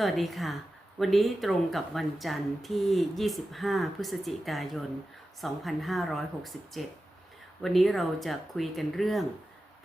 สวัสดีค่ะ วันนี้ตรงกับวันจันทร์ที่ 25 พฤศจิกายน 2567 วันนี้เราจะคุยกันเรื่อง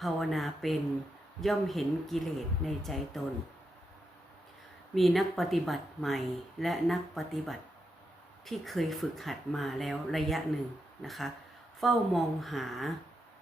ภาวนาเป็นย่อมเห็นกิเลสในใจตน มีนักปฏิบัติใหม่และนักปฏิบัติที่เคยฝึกหัดมาแล้วระยะหนึ่งนะคะ เฝ้ามองหา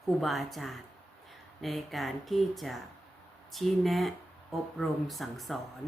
ครูบาอาจารย์ ในการที่จะชี้แนะอบรมสั่งสอน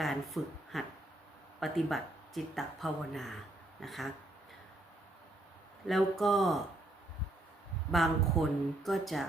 การฝึกหัดปฏิบัติจิตตภาวนานะคะ แล้วก็บางคนก็จะ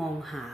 มองหา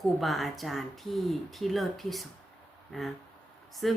ครูบาอาจารย์ที่ที่เลิศที่สุดนะซึ่ง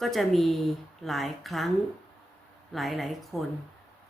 ก็จะมีหลายครั้งหลายหลายคน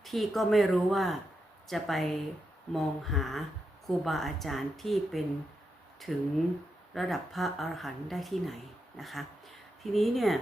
ที่ก็ไม่รู้ว่าจะไปมองหาครูบาอาจารย์ที่เป็นถึงระดับพระอรหันต์ได้ที่ไหน นะคะ ทีนี้เนี่ย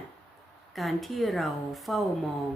การที่เราเฝ้ามอง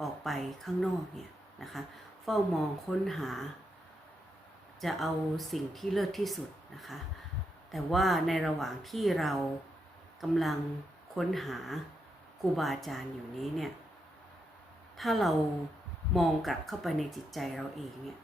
ออกไปข้างนอกเนี่ยนะคะเฝ้ามองค้นหา จะเอาสิ่งที่เลิศที่สุดนะคะ แต่ว่าในระหว่างที่เรากำลังค้นหาครูบาอาจารย์อยู่นี้เนี่ยถ้าเรามองกลับเข้าไปในจิตใจเราเองเนี่ย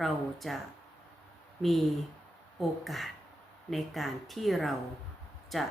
เราจะมีโอกาสในการที่เราจะ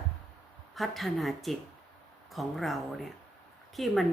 พัฒนาจิตของเราเนี่ยที่มัน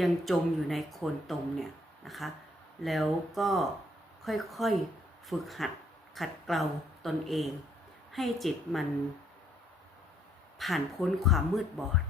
ยังจมอยู่ในโคลนตมเนี่ยนะคะแล้วก็ค่อยๆฝึกหัดขัดเกลาตนเอง ให้จิตมันผ่านพ้นความมืดบอด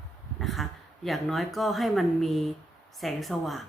นะคะอย่างน้อยก็ให้มันมีแสงสว่าง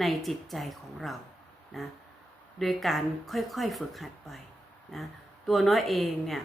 ในจิตใจของเรานะโดยการค่อยๆฝึกหัดไปนะตัวน้อยเองเนี่ย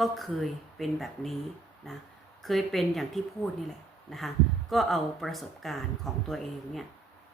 ก็เคยเป็นแบบนี้นะเคยเป็นอย่างที่พูดนี่แหละนะคะก็เอาประสบการณ์ของตัวเองเนี่ย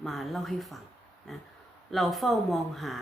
มาเล่าให้ฟังนะเราเฝ้ามองหา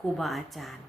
ครูบาอาจารย์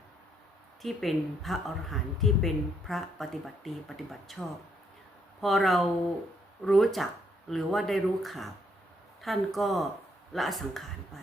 ที่เป็นพระอรหันต์ที่เป็นพระปฏิบัติดีปฏิบัติชอบ พอเรารู้จักหรือว่าได้รู้ข่าว ท่านก็ละสังขารไป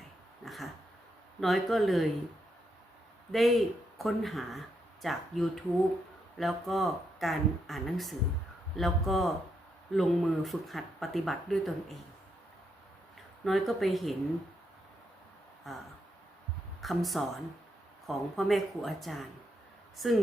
นะคะ น้อยก็เลยได้ค้นหาจาก YouTube แล้วก็การอ่านหนังสือ แล้วก็ลงมือฝึกหัดปฏิบัติด้วยตนเอง น้อยก็ไปเห็นคำสอนของพ่อแม่ครูอาจารย์ ซึ่ง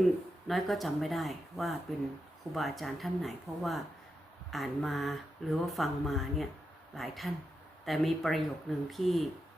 น้อยก็จำไม่ได้ว่าเป็นครูบาอาจารย์ท่านไหน เพราะว่าอ่านมาหรือว่าฟังมาเนี่ยหลายท่าน แต่มีประโยคหนึ่งที่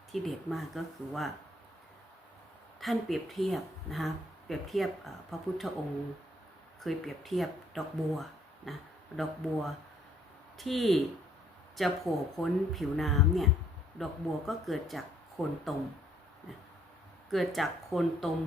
ที่เด็ดมากก็คือว่า ท่านเปรียบเทียบนะคะเปรียบเทียบพระพุทธองค์ เคยเปรียบเทียบดอกบัวนะดอกบัวที่จะโผล่พ้นผิวน้ำเนี่ยดอกบัวก็เกิดจากโคนตมนะเกิดจากโคนตม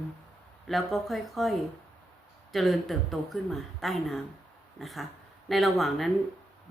แล้วก็ค่อยๆเจริญเติบโตขึ้นมาใต้น้ำนะคะ ในระหว่างนั้น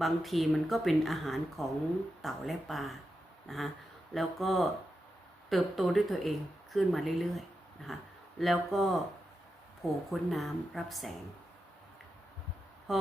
บางทีมันก็เป็นอาหารของเต่าและปลานะคะแล้วก็เติบโตด้วยตัวเองขึ้นมาเรื่อยๆนะคะแล้วก็โผล่พ้นน้ำรับแสง พอ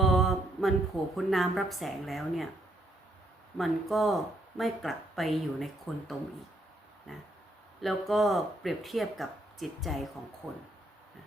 มันโผล่พ้นน้ำรับแสงแล้วเนี่ย มันก็ไม่กลับไปอยู่ในคนตมอีกนะ แล้วก็เปรียบเทียบกับจิตใจของคนนะ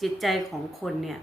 จิตใจของคนเนี่ย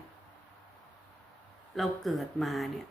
เราเกิดมาเนี่ย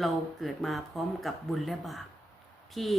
เราเกิดมาพร้อมกับบุญและบาปที่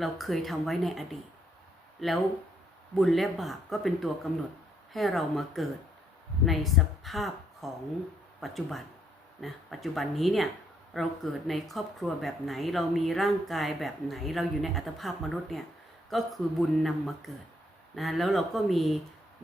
เราเคยทำไว้ในอดีต แล้วบุญและบาปก็เป็นตัวกำหนดให้เรามาเกิดในสภาพของปัจจุบัน นะปัจจุบันนี้เนี่ยเราเกิดในครอบครัวแบบไหน เรามีร่างกายแบบไหน เราอยู่ในอัตภาพมนุษย์เนี่ยก็คือบุญนำมาเกิดนะแล้วเราก็มี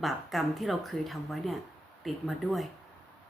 บาปกรรมที่เราเคยทำไว้เนี่ยติดมาด้วย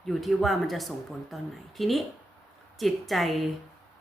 อยู่ที่ว่ามันจะส่งผลตอนไหน ทีนี้จิตใจ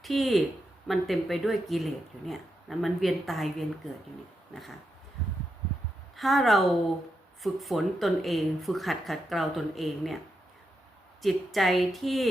ที่มันเต็มไปด้วยกิเลสอยู่เนี่ยนะมันเวียนตายเวียนเกิดอยู่เนี่ยนะคะ ถ้าเราฝึกฝนตนเอง ฝึกหัดขัดเกลาตนเองเนี่ย จิตใจที่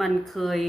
มันเคย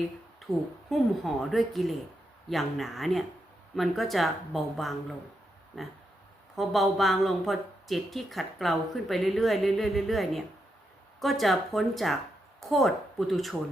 ถูกหุ้มห่อด้วยกิเลสอย่างหนาเนี่ยมันก็จะเบาบางลงนะพอเบาบางลงพอจิตที่ขัดเกลาขึ้นไปเรื่อยๆเรื่อยๆเรื่อยๆเนี่ยก็จะพ้นจากโคตรปุตุชน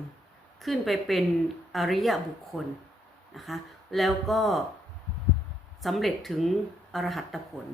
ขึ้นไปเป็นอริยบุคคลนะคะแล้วก็สำเร็จถึงอรหัตผล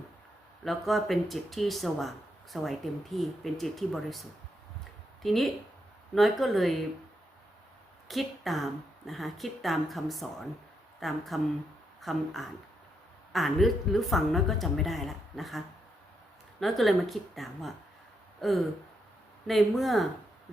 แล้วก็เป็นจิตที่สว่างสวัยเต็มที่เป็นจิตที่บริสุทธิ์ ทีนี้ น้อยก็เลยคิดตามนะคะคิดตามคำสอนตามคำคำอ่าน อ่านหรือหรือฟังน้อยก็จำไม่ได้ละนะคะน้อยก็เลยมาคิดตามว่า เออ ในเมื่อ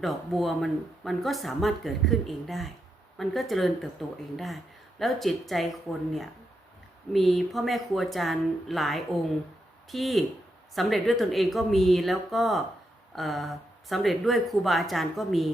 ดอกบัวมันมันก็สามารถเกิดขึ้นเองได้ มันก็เจริญเติบโตเองได้ แล้วจิตใจคนเนี่ยมีพ่อแม่ครูอาจารย์หลายองค์ที่สำเร็จด้วยตนเองก็มีแล้วก็ สำเร็จด้วยครูบาอาจารย์ก็มี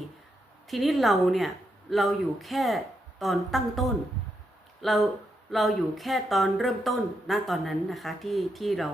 ทีนี้เราเนี่ยเราอยู่แค่ตอนตั้งต้น เราเราอยู่แค่ตอนเริ่มต้นณตอนนั้นนะคะที่ที่เรา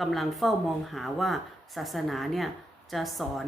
กำลังเฝ้ามองหาว่าศาสนาเนี่ยจะสอน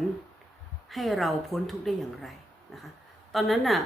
ให้เราพ้นทุกข์ได้อย่างไรนะคะตอนนั้นน่ะ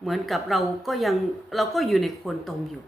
เหมือนกับเราก็ยังเราก็อยู่ในโคนตมอยู่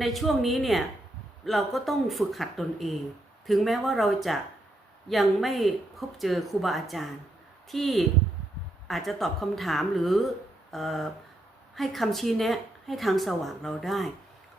ในช่วงนี้เนี่ยเราก็ต้องฝึกหัดตนเอง ถึงแม้ว่าเราจะ ยังไม่พบเจอครูบาอาจารย์ ที่อาจจะตอบคำถามหรือออให้คำชี้แนะให้ทางสว่างเราได้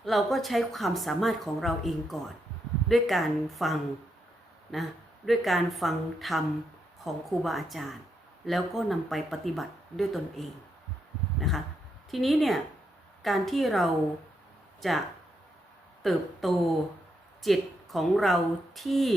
เราก็ใช้ความสามารถของเราเองก่อน ด้วยการฟังนะด้วยการฟังธรรมของครูบาอาจารย์ แล้วก็นำไปปฏิบัติด้วยตนเองนะคะทีนี้เนี่ยการที่เราจะเติบโตจิตของเราที่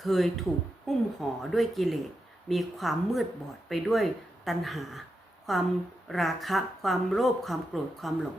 เคยถูกหุ้มห่อด้วยกิเลส มีความมืดบอดไปด้วยตัณหา ความราคะ ความโลภ ความโกรธ ความหลง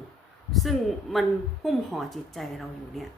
ซึ่งมันหุ้มห่อจิตใจเราอยู่เนี่ย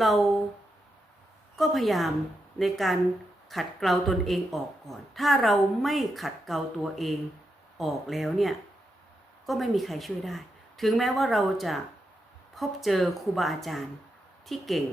เราก็พยายามในการขัดเกลาตนเองออกก่อน ถ้าเราไม่ขัดเกลาตัวเองออกแล้วเนี่ย ก็ไม่มีใครช่วยได้ ถึงแม้ว่าเราจะพบเจอครูบาอาจารย์ที่เก่ง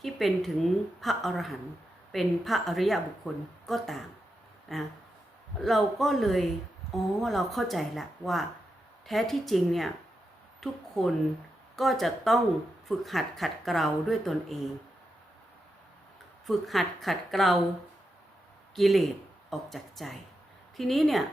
ที่เป็นถึงพระอรหันต์เป็นพระอริยบุคคลก็ตามนะเราก็เลยอ๋อเราเข้าใจละว่า แท้ที่จริงเนี่ยทุกคนก็จะต้องฝึกหัดขัดเกลาด้วยตนเอง ฝึกหัดขัดเกลากิเลสออกจากใจ ทีนี้เนี่ย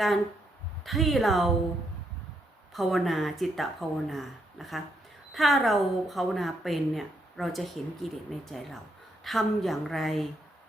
การที่เราภาวนาจิตตภาวนานะคะ ถ้าเราภาวนาเป็นเนี่ย เราจะเห็นกิเลสในใจเราทำอย่างไร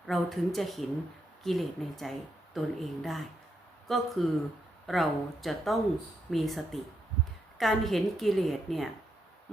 เราถึงจะเห็นกิเลสในใจตนเองได้ ก็คือเราจะต้องมีสติ การเห็นกิเลสเนี่ย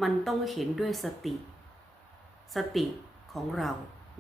มันต้องเห็นด้วยสติ สติของเรา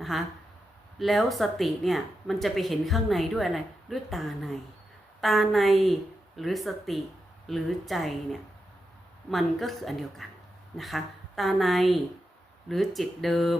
นะคะแล้วสติเนี่ยมันจะไปเห็นข้างในด้วยอะไรด้วยตาใน ตาในหรือสติหรือใจเนี่ยมันก็คืออันเดียวกันนะคะ ตาใน รือจิตเดิม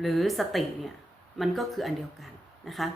หรือสติเนี่ยมันก็คืออันเดียวกันนะคะ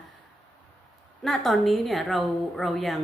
ณ ตอนนี้เนี่ยเราเรายัง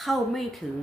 เข้าไม่ถึง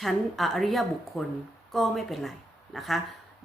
ชั้นอริยบุคคลก็ไม่เป็นไรนะคะ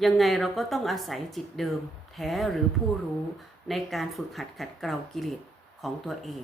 ยังไงเราก็ต้องอาศัยจิตเดิมแท้หรือผู้รู้ในการฝึกหัดขัดเกลากิเลสของตัวเอง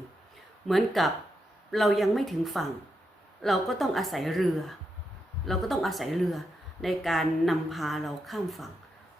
เหมือนกับเรายังไม่ถึงฝั่ง เราก็ต้องอาศัยเรือ เราก็ต้องอาศัยเรือในการนำพาเราข้ามฝั่ง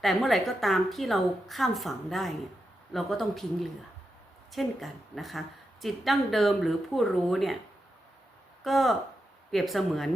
แต่เมื่อไหร่ก็ตามที่เราข้ามฝั่งได้เนี่ยเราก็ต้องทิ้งเรือ เช่นกันนะคะ จิตดั้งเดิมหรือผู้รู้เนี่ยก็เปรียบเสมือน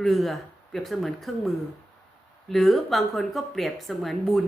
เรือ เปรียบเสมือนเครื่องมือ หรือบางคนก็เปรียบเสมือนบุญ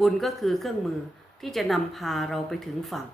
บุญก็คือเครื่องมือที่จะนำพาเราไปถึงฝั่ง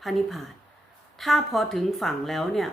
พระนิพพาน ถ้าพอถึงฝั่งแล้วเนี่ย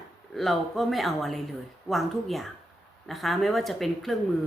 เราก็ไม่เอาอะไรเลย วางทุกอย่างนะคะ ไม่ว่าจะเป็นเครื่องมือ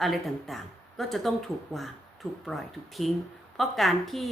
อะไรต่างๆ ก็จะต้องถูกวาง ถูกปล่อยถูกทิ้ง เพราะการที่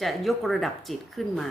จะยกระดับจิตขึ้นมา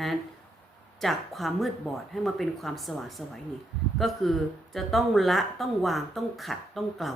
นะจากความมืดบอดให้มาเป็นความสว่างไสวัยนี่ก็คือจะต้องละต้องวางต้องขัดต้องเกลา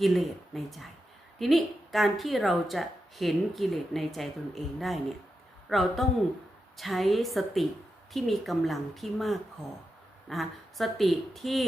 กิเลสในใจ ทีนี้การที่เราจะเห็นกิเลสในใจตนเองได้เนี่ยเราต้องใช้สติที่มีกำลังที่มากพอนะคะสติที่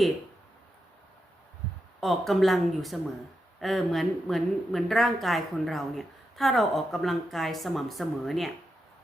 ออกกำลังอยู่เสมอ เออเหมือนเหมือนเหมือนร่างกายคนเราเนี่ย ถ้าเราออกกำลังกายสม่ำเสมอเนี่ย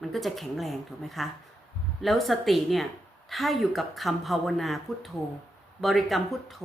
มันก็จะแข็งแรงถูกไหมคะ แล้วสติเนี่ย ถ้าอยู่กับคำภาวนาพุทโธ บริกรรมพุทโธ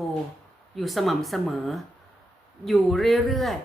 อยู่สม่ำเสมอ อยู่เรื่อย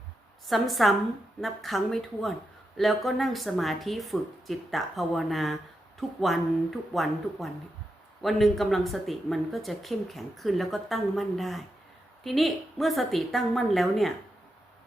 ๆ ซ้ำๆนับครั้งไม่ถ้วน แล้วก็นั่งสมาธิฝึกจิตตภาวนาทุกวันทุกวันทุกวัน วันหนึ่งกำลังสติมันก็จะเข้มแข็งขึ้นแล้วก็ตั้งมั่นได้ ทีนี้เมื่อสติตั้งมั่นแล้วเนี่ย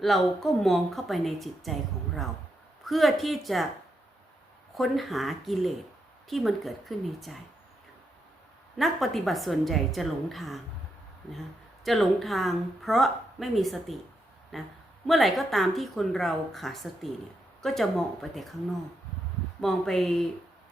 เราก็มองเข้าไปในจิตใจของเรา เพื่อที่จะค้นหากิเลสที่มันเกิดขึ้นในใจ นักปฏิบัติส่วนใหญ่จะหลงทางนะจะหลงทางเพราะไม่มีสตินะเมื่อไหร่ก็ตามที่คนเราขาดสติเนี่ยก็จะมองออกไปแต่ข้างนอก มองไป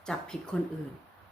จับผิดคนอื่น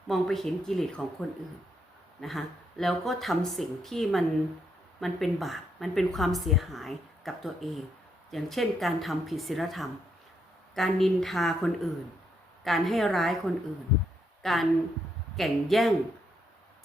มองไปเห็นกิเลสของคนอื่นนะคะแล้วก็ทำสิ่งที่มัน มันเป็นบาป มันเป็นความเสียหายกับตัวเอง อย่างเช่น การทำผิดศีลธรรม การนินทาคนอื่น การให้ร้ายคนอื่น การแก่งแย่ง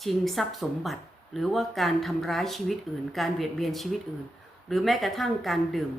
ชิงทรัพย์สมบัติ หรือว่าการทำร้ายชีวิตอื่น การเบียดเบียนชีวิตอื่น หรือแม้กระทั่งการดื่ม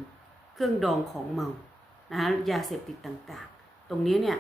เครื่องดองของเมา นะะยาเสพติดต่างๆ ตรงนี้เนี่ย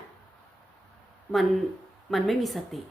มันมันไม่มีสติ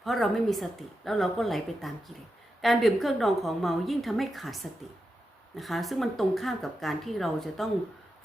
เพราะเราไม่มีสติแล้วเราก็ไหลไปตามกิเลส การดื่มเครื่องดองของเมายิ่งทำให้ขาดสตินะคะ ซึ่งมันตรงข้ามกับการที่เราจะต้อง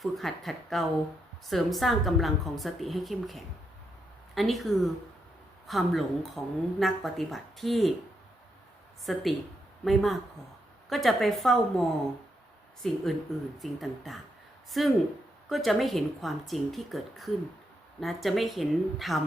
ฝึกหัดขัดเกลาเสริมสร้างกำลังของสติให้เข้มแข็ง อันนี้คือความหลงของนักปฏิบัติที่สติไม่มากพอ ก็จะไปเฝ้ามองสิ่งอื่น ๆ สิ่งต่างๆ ซึ่งก็จะไม่เห็นความจริงที่เกิดขึ้นนะจะไม่เห็นธรรม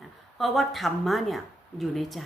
นะเพราะว่าธรรมะเนี่ยอยู่ในใจ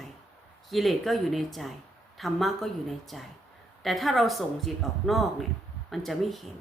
กิเลสก็อยู่ในใจ ธรรมะก็อยู่ในใจ แต่ถ้าเราส่งจิตออกนอกเนี่ยมันจะไม่เห็น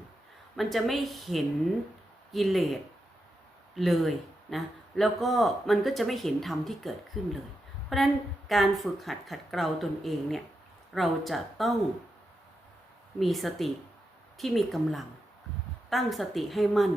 มันจะไม่เห็นกิเลสเลยนะแล้วก็มันก็จะไม่เห็นธรรมที่เกิดขึ้นเลย เพราะฉะนั้นการฝึกหัดขัดเกลาตนเองเนี่ยเราจะต้องมีสติที่มีกำลัง ตั้งสติให้มั่น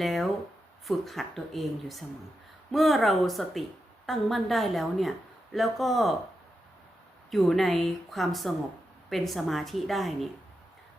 แล้วฝึกหัดตัวเองอยู่เสมอ เมื่อเราสติตั้งมั่นได้แล้วเนี่ยแล้วก็ อยู่ในความสงบเป็นสมาธิได้เนี่ย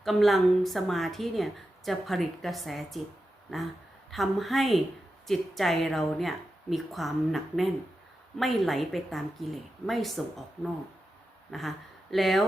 กำลังสมาธิเนี่ยจะผลิตกระแสจิตนะทำให้จิตใจเราเนี่ยมีความหนักแน่น ไม่ไหลไปตามกิเลสไม่ส่งออกนอกนะคะแล้ว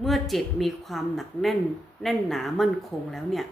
เมื่อจิตมีความหนักแน่น แน่นหนามั่นคงแล้วเนี่ย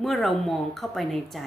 เมื่อเรามองเข้าไปในใจ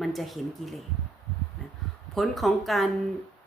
มันจะเห็นกิเลสนะผลของการ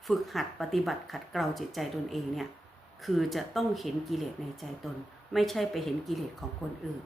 ฝึกหัดปฏิบัติขัดเกลาจิตใจตนเองเนี่ย คือจะต้องเห็นกิเลสในใจตน ไม่ใช่ไปเห็นกิเลสของคนอื่น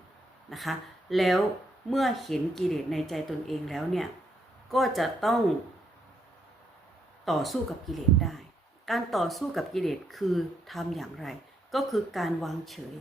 นะคะ แล้วเมื่อเห็นกิเลสในใจตนเองแล้วเนี่ยก็จะต้องต่อสู้กับกิเลสได้ การต่อสู้กับกิเลสคือทำอย่างไร ก็คือการวางเฉย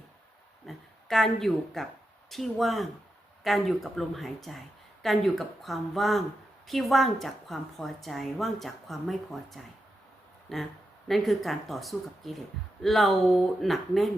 นะการอยู่กับที่ว่าง การอยู่กับลมหายใจ การอยู่กับความว่างที่ว่างจากความพอใจ ว่างจากความไม่พอใจนะ นั่นคือการต่อสู้กับกิเลสเราหนักแน่น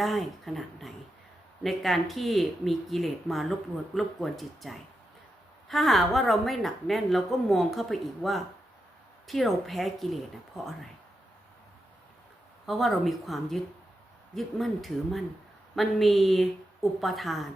ได้ขนาดไหน ในการที่มีกิเลสมารบกวนรบกวนจิตใจ ถ้าหากว่าเราไม่หนักแน่นเราก็มองเข้าไปอีกว่า ที่เราแพ้กิเลสนะเพราะอะไร เพราะว่าเรามีความยึดยึดมั่นถือมั่น มันมีอุปทาน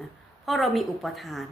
นะเพราะเรามีอุปทาน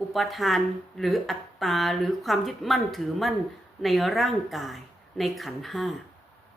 อุปทานหรืออัตตาหรือความยึดมั่นถือมั่นในร่างกาย ในขันห้า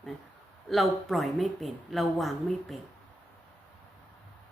นะเราปล่อยไม่เป็น เราวางไม่เป็น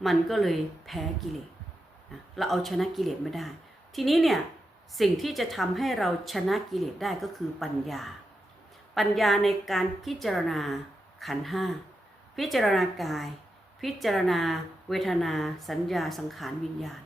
มันก็เลยแพ้กิเลสนะเราเอาชนะกิเลสไม่ได้ ทีนี้เนี่ยสิ่งที่จะทำให้เราชนะกิเลสได้ก็คือปัญญา ปัญญาในการพิจารณาขันห้าพิจารณากาย พิจารณา เวทนา สัญญาสังขารวิญญาณ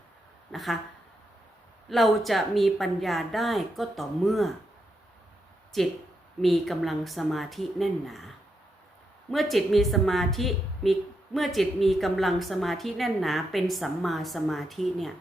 นะคะเราจะมีปัญญาได้ก็ต่อเมื่อจิต มีกำลังสมาธิแน่นหนา เมื่อจิตมีสมาธิมีเมื่อจิตมีกำลังสมาธิแน่นหนาเป็นสัมมาสมาธิเนี่ย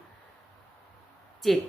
จิต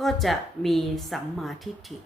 ก็จะมีสัมมาทิฏฐิ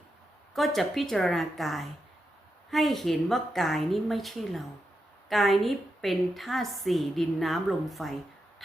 ก็จะพิจารณากาย ให้เห็นว่ากายนี้ไม่ใช่เรา กายนี้เป็นธาตุสี่ดินน้ำลมไฟ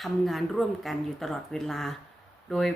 ทำงานร่วมกันอยู่ตลอดเวลา โดย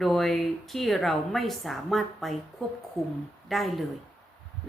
โดยที่เราไม่สามารถไปควบคุมได้เลย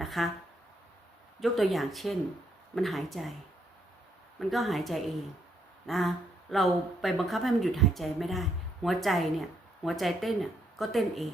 นะคะ ยกตัวอย่างเช่น มันหายใจ มันก็หายใจเองนะเราไปบังคับให้มันหยุดหายใจไม่ได้ หัวใจเนี่ยหัวใจเต้นเนี่ยก็เต้นเอง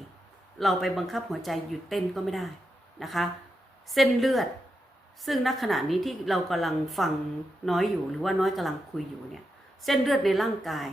เราไปบังคับหัวใจหยุดเต้นก็ไม่ได้นะคะ เส้นเลือด ซึ่งณขณะนี้ที่เรากำลังฟังน้อยอยู่หรือว่าน้อยกำลังคุยอยู่เนี่ยเส้นเลือดในร่างกาย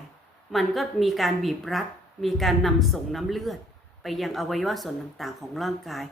มันก็มีการบีบรัด มีการนำส่งน้ำเลือด ไปยังอวัยวะส่วนต่างๆ ของร่างกาย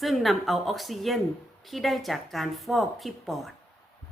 ซึ่งนำเอาออกซิเจนที่ได้จากการฟอกที่ปอด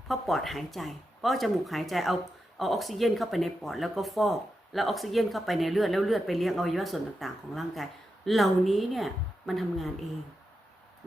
เพราะปอดหายใจ เพราะจมูกหายใจเอาเอาออกซิเจนเข้าไปในปอดแล้วก็ฟอก แล้วออกซิเจนเข้าไปในเลือดแล้วเลือดไปเลี้ยงอวัยวะส่วนต่างๆ ของร่างกาย เหล่านี้เนี่ยมันทำงานเอง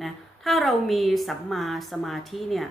นะถ้าเรามีสัมมาสมาธิเนี่ย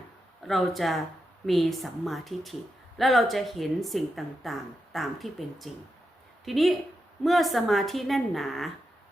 เราจะมีสัมมาทิฏฐิแล้วเราจะเห็นสิ่งต่างๆตามที่เป็นจริง ทีนี้เมื่อสมาธิแน่นหนา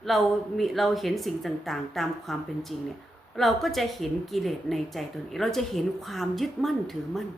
เรามีเราเห็นสิ่งต่างๆ ตามความเป็นจริงเนี่ยเราก็จะเห็นกิเลสในใจตนเองเราจะเห็นความยึดมั่นถือมั่น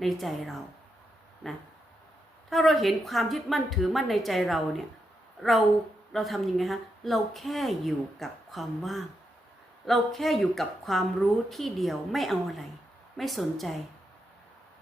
ในใจเรานะถ้าเราเห็นความยึดมั่นถือมั่นในใจเราเนี่ยเราเราทำยังไงฮะเราแค่อยู่กับความว่าง เราแค่อยู่กับความรู้ที่เดียวไม่เอาอะไร ไม่สนใจ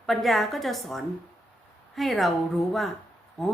ปัญญาก็จะสอนให้เรารู้ว่าอ๋อ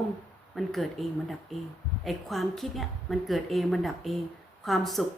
มันเกิดเองมันดับเอง ไอ้ความคิดเนี่ยมันเกิดเองมันดับเอง ความสุข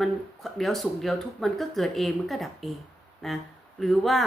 มันเดี๋ยวสุขเดี๋ยวทุกข์มันก็เกิดเองมันก็ดับเองนะหรือว่า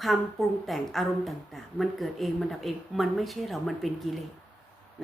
ความปรุงแต่งอารมณ์ต่าง ๆ มันเกิดเองมันดับเอง มันไม่ใช่เรา มันเป็นกิเลส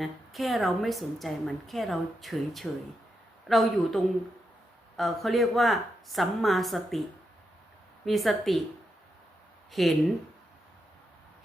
นะแค่เราไม่สนใจมันแค่เราเฉยเฉยๆเราอยู่ตรงเเขาเรียกว่าสัมมาสติ มีสติเห็น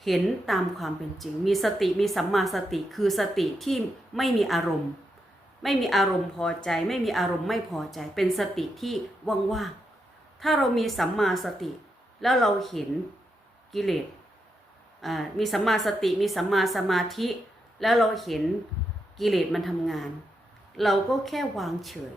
เห็นตามความเป็นจริง มีสติมีสัมมาสติคือสติที่ไม่มีอารมณ์ ไม่มีอารมณ์พอใจ ไม่มีอารมณ์ไม่พอใจ เป็นสติที่ว่างๆถ้าเรามีสัมมาสติ แล้วเราเห็นกิเลสมีสัมมาสติมีสัมมาสมาธิ แล้วเราเห็นกิเลสมันทำงาน เราก็แค่วางเฉย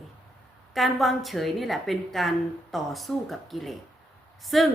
การวางเฉยนี่แหละเป็นการต่อสู้กับกิเลสซึ่ง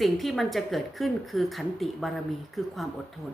สิ่งที่มันจะเกิดขึ้นคือขันติบารมีคือความอดทน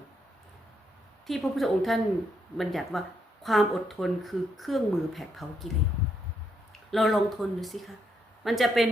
ที่พระพุทธองค์ท่านบัญญัติว่าความอดทนคือเครื่องมือแผดเผากิเลสเราลองทนดูสิคะมันจะเป็น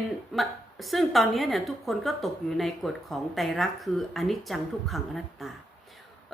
ซึ่งตอนนี้เนี่ยทุกคนก็ตกอยู่ในกฎของไตรลักษณ์คืออนิจจังทุกขังอนัตตา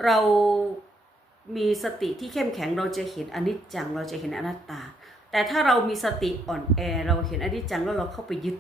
เรามีสติที่เข้มแข็งเราจะเห็นอนิจจังเราจะเห็นอนัตตา แต่ถ้าเรามีสติอ่อนแอเราเห็นอนิจจังแล้วเราเข้าไปยึด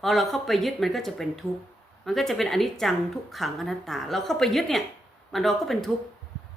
พอเราเข้าไปยึดมันก็จะเป็นทุกข์ มันก็จะเป็นอนิจจังทุกขังอนัตตา เราเข้าไปยึดเนี่ย มันเราก็เป็นทุกข์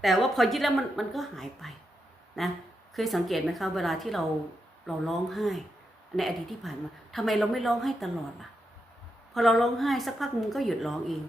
แต่ว่าพอยึดแล้วมันมันก็หายไปนะเคยสังเกตไหมคะเวลาที่เราเราร้องไห้ ในอดีตที่ผ่านมาทำไมเราไม่ร้องไห้ตลอดล่ะ พอเราร้องไห้สักพักมันก็หยุดร้องเอง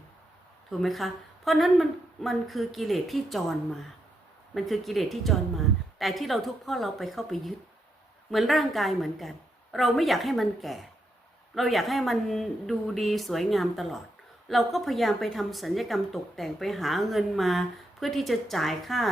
ถูกไหมคะ เพราะนั้นมันมันคือกิเลสที่จรมา มันคือกิเลสที่จรมา แต่ที่เราทุกข์เพราะเราไปเข้าไปยึด เหมือนร่างกายเหมือนกัน เราไม่อยากให้มันแก่ เราอยากให้มันดูดีสวยงามตลอด เราก็พยายามไปทำสัญญกรรมตกแต่งไปหาเงินมา เพื่อที่จะจ่ายค่า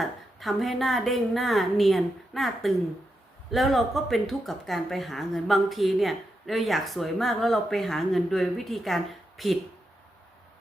ทำให้หน้าเด้งหน้าเนียน หน้าตึง แล้วเราก็เป็นทุกข์กับการไปหาเงินบางทีเนี่ยเราอยากสวยมากแล้วเราไปหาเงินโดยวิธีการผิด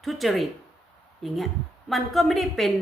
ทุจริต อย่างเงี้ยมันก็ไม่ได้เป็น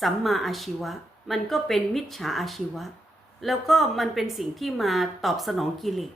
สัมมาอาชีวะ มันก็เป็นมิจฉาอาชีวะ แล้วก็มันเป็นสิ่งที่มาตอบสนองกิเลส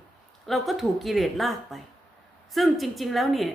เราก็ถูกกิเลสลากไป ซึ่งจริงๆแล้วเนี่ย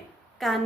การ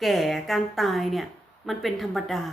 แก่การตายเนี่ยมันเป็นธรรมดา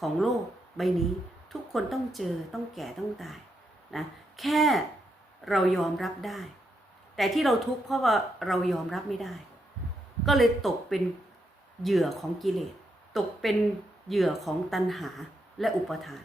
ของโลกใบนี้ ทุกคนต้องเจอต้องแก่ต้องตายนะแค่เรายอมรับได้ แต่ที่เราทุกข์เพราะว่าเรายอมรับไม่ได้ ก็เลยตกเป็นเหยื่อของกิเลสตกเป็นเหยื่อของตัณหาและอุปทาน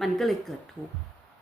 มันก็เลยเกิดทุกข์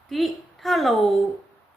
ทีนี้ถ้าเรา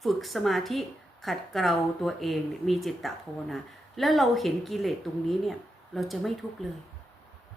ฝึกสมาธิขัดเกลาตัวเองมีจิตตภาวนา แล้วเราเห็นกิเลสตรงนี้เนี่ย เราจะไม่ทุกข์เลย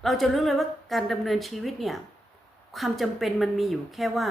เราจะรู้เลยว่าการดำเนินชีวิตเนี่ย ความจำเป็นมันมีอยู่แค่ว่า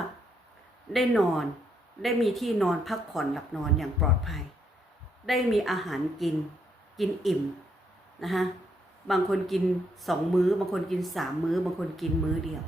ได้นอนได้มีที่นอนพักผ่อนหลับนอนอย่างปลอดภัย ได้มีอาหารกิน กินอิ่มนะคะบางคนกินสองมื้อบางคนกินสามมื้อบางคนกินมื้อเดียว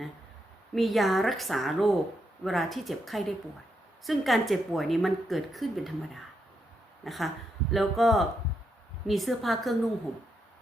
นะมียารักษาโรคเวลาที่เจ็บไข้ได้ป่วย ซึ่งการเจ็บป่วยนี่มันเกิดขึ้นเป็นธรรมดานะคะ แล้วก็ มีเสื้อผ้าเครื่องนุ่งห่ม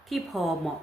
ที่พอเหมาะ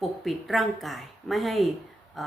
ปกปิดร่างกายไม่ให้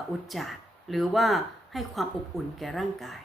อุจจารหรือว่าให้ความอบอุ่นแก่ร่างกาย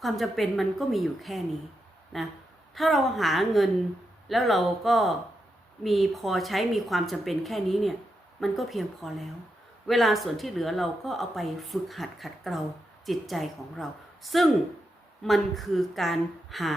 ความจำเป็นมันก็มีอยู่แค่นี้นะถ้าเราหาเงินแล้วเราก็มีพอใช้มีความจำเป็นแค่นี้เนี่ยมันก็เพียงพอแล้ว เวลาส่วนที่เหลือเราก็เอาไปฝึกหัดขัดเกลาจิตใจของเรา ซึ่งมันคือการหา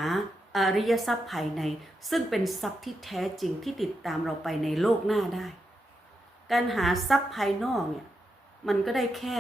อริยทรัพย์ภายใน ซึ่งเป็นทรัพย์ที่แท้จริงที่ติดตามเราไปในโลกหน้าได้ การหาทรัพย์ภายนอกเนี่ยมันก็ได้แค่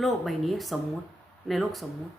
โลกใบนี้สมมุติในโลกสมมุติ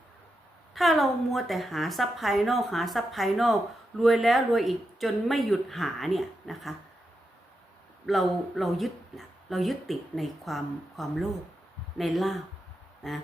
ถ้าเรามัวแต่หาทรัพย์ภายนอกหาทรัพย์ภายนอก รวยแล้วรวยอีกจนไม่หยุดหาเนี่ยนะคะเราเรายึดนะเรายึดติดในความความโลภในลาบนะ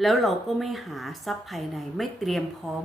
แล้วเราก็ไม่หาทรัพย์ภายในไม่เตรียมพร้อม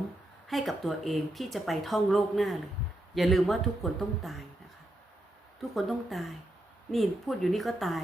ให้กับตัวเองที่จะไปท่องโลกหน้าเลย อย่าลืมว่าทุกคนต้องตายนะคะ ทุกคนต้องตาย นี่พูดอยู่นี่ก็ตาย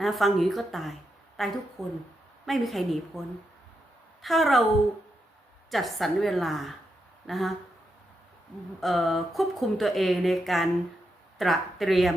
นะฟังอยู่นี่ก็ตาย ตายทุกคนไม่มีใครหนีพ้น ถ้าเราจัดสรรเวลานะคะควบคุมตัวเองในการตระเตรียม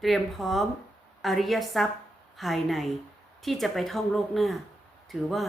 เตรียมพร้อมอริยทรัพย์ภายในที่จะไปท่องโลกหน้า ถือว่า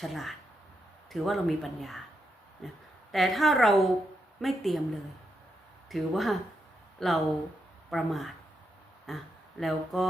ฉลาด ถือว่าเรามีปัญญา แต่ถ้าเราไม่เตรียมเลย ถือว่าเราประมาทนะแล้วก็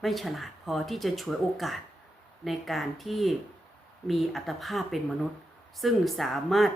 ไม่ฉลาดพอที่จะฉวยโอกาสในการที่มีอัตภาพเป็นมนุษย์ ซึ่งสามารถ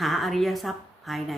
หาอริยทรัพย์ภายใน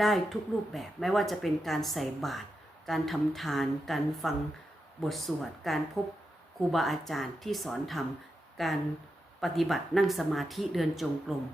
ได้ทุกรูปแบบ ไม่ว่าจะเป็นการใส่บาตรการทำทาน การฟังบทสวด การพบครูบาอาจารย์ที่สอนธรรม การ ปฏิบัตินั่งสมาธิเดินจงกรม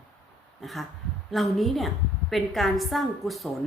นะคะเหล่านี้เนี่ยเป็นการสร้างกุศล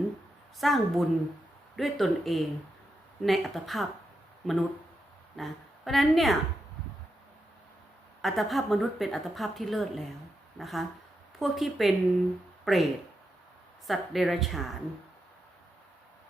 สร้างบุญด้วยตนเองในอัตภาพมนุษย์นะเพราะนั้นเนี่ยอัตภาพมนุษย์เป็นอัตภาพที่เลิศแล้วนะคะพวกที่เป็นเปรต สัตว์เดรัจฉาน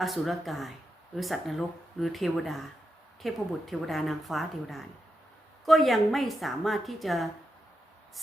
อสุรกาย หรือสัตว์นรกหรือเทวดา เทพบุตรเทวดานางฟ้าเทวดานก็ยังไม่สามารถที่จะ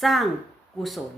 สร้างกุศล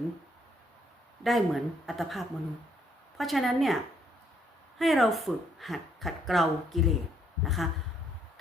ได้เหมือนอัตภาพมนุษย์ เพราะฉะนั้นเนี่ยให้เราฝึกหัดขัดเกลากิเลสนะคะ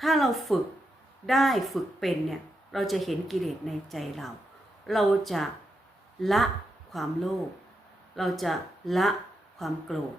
ถ้าเราฝึกได้ฝึกเป็นเนี่ยเราจะเห็นกิเลสในใจเรา เราจะละความโลภ เราจะละความโกรธ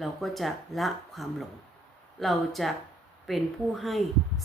เราก็จะละความหลง เราจะเป็นผู้ให้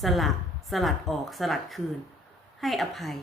สละสลัดออกสลัดคืน ให้อภัย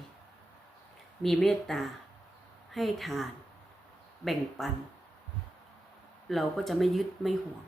มีเมตตา ให้ทาน แบ่งปัน เราก็จะไม่ยึดไม่ห่วง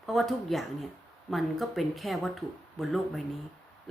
เพราะว่าทุกอย่างเนี่ยมันก็เป็นแค่วัตถุบนโลกใบนี้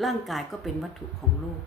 ร่างกายก็เป็นวัตถุของโลก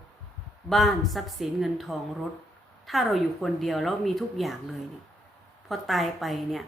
บ้านทรัพย์สินเงินทองรถ ถ้าเราอยู่คนเดียวแล้วมีทุกอย่างเลยเนี่ยพอตายไปเนี่ย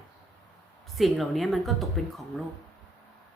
สิ่งเหล่านี้มันก็ตกเป็นของโลก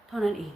เท่านั้นเอง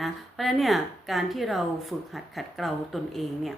นะเพราะฉะนั้นเนี่ยการที่เราฝึกหัดขัดเกลาตนเองเนี่ย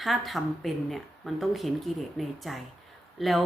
ถ้าทำเป็นเนี่ยมันต้องเห็นกิเลสในใจ แล้ว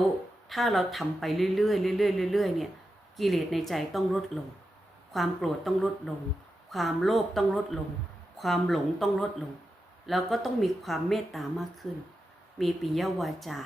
ถ้าเราทำไปเรื่อยๆเรื่อยๆเรื่อยๆเนี่ยกิเลสในใจต้องลดลง ความโกรธต้องลดลง ความโลภต้องลดลง ความหลงต้องลดลง แล้วก็ต้องมีความเมตตามากขึ้น มีปิยวาจา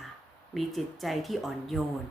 มีจิตใจที่อ่อนโยน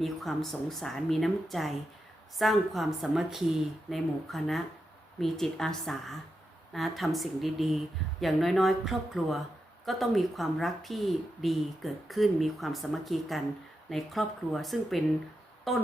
มีความสงสารมีน้ำใจ สร้างความสมัคคีในหมู่คณะ มีจิตอาสานะทำสิ่งดีๆ อย่างน้อยๆ ครอบครัว ก็ต้องมีความรักที่ดีเกิดขึ้น มีความสมัคคีกันในครอบครัว ซึ่งเป็นต้น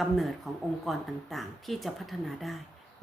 กำเนิดขององค์กรต่างๆ ที่จะพัฒนาได้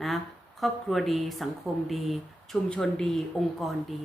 นะครอบครัวดี สังคมดี ชุมชนดี องค์กรดี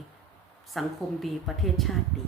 สังคมดีประเทศชาติดี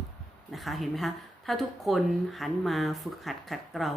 นะคะเห็นไหมคะถ้าทุกคนหันมาฝึกหัดขัดเกลา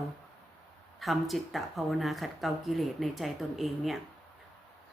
ทำจิตตภาวนาขัดเกลากิเลสในใจตนเองเนี่ย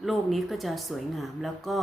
โลกนี้ก็จะสวยงามแล้วก็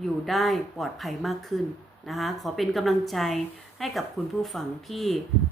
อยู่ได้ปลอดภัยมากขึ้น นะคะ ขอเป็นกำลังใจให้กับคุณผู้ฟังที่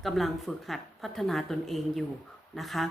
กำลังฝึกหัดพัฒนาตนเองอยู่นะคะ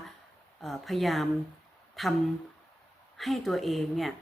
พยายามทำให้ตัวเองเนี่ย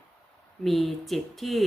มีจิตที่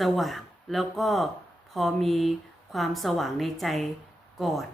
สว่าง แล้วก็พอมีความสว่างในใจก่อน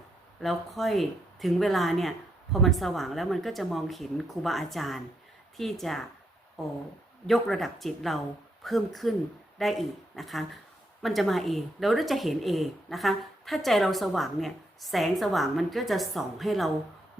แล้วค่อยถึงเวลาเนี่ยพอมันสว่างแล้วมันก็จะมองเห็นครูบาอาจารย์ ที่จะโอยกระดับจิตเราเพิ่มขึ้นได้อีกนะคะ มันจะมาเองเราจะเห็นเองนะคะ ถ้าใจเราสว่างเนี่ยแสงสว่างมันก็จะส่องให้เรา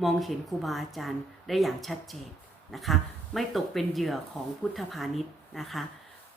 มองเห็นครูบาอาจารย์ได้อย่างชัดเจนนะคะ ไม่ตกเป็นเหยื่อของพุทธพาณิชย์นะคะ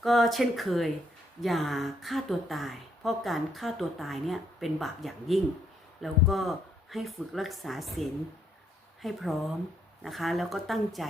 ก็เช่นเคยอย่าฆ่าตัวตาย เพราะการฆ่าตัวตายเนี่ยเป็นบาปอย่างยิ่ง แล้วก็ให้ฝึกรักษาศีลให้พร้อมนะคะ แล้วก็ตั้งใจ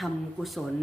ทำกุศล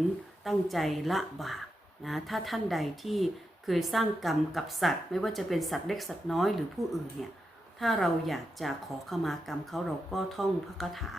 ตั้งใจละบาปนะถ้าท่านใดที่ เคยสร้างกรรมกับสัตว์ ไม่ว่าจะเป็นสัตว์เล็กสัตว์น้อยหรือผู้อื่นเนี่ยถ้าเราอยากจะขอขมากรรมเขาเราก็ท่องพระคาถา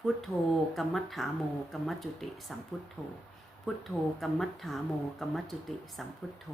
พุทโธกัมมัฏฐาโมกัมมัจจุติสัมพุทโธ พุทโธกัมมัฏฐาโมกัมมัจจุติสัมพุทโธ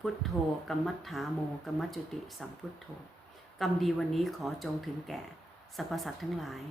พุทโธกัมมัฏฐาโมกัมมัจจุติสัมพุทโธกรรมดีวันนี้ขอจงถึงแก่สรรพสัตว์ทั้งหลาย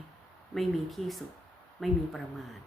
ไม่มีที่สุด ไม่มีประมาณ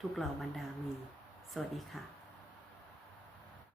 ทุกเหล่าบรรดามี สวัสดีค่ะ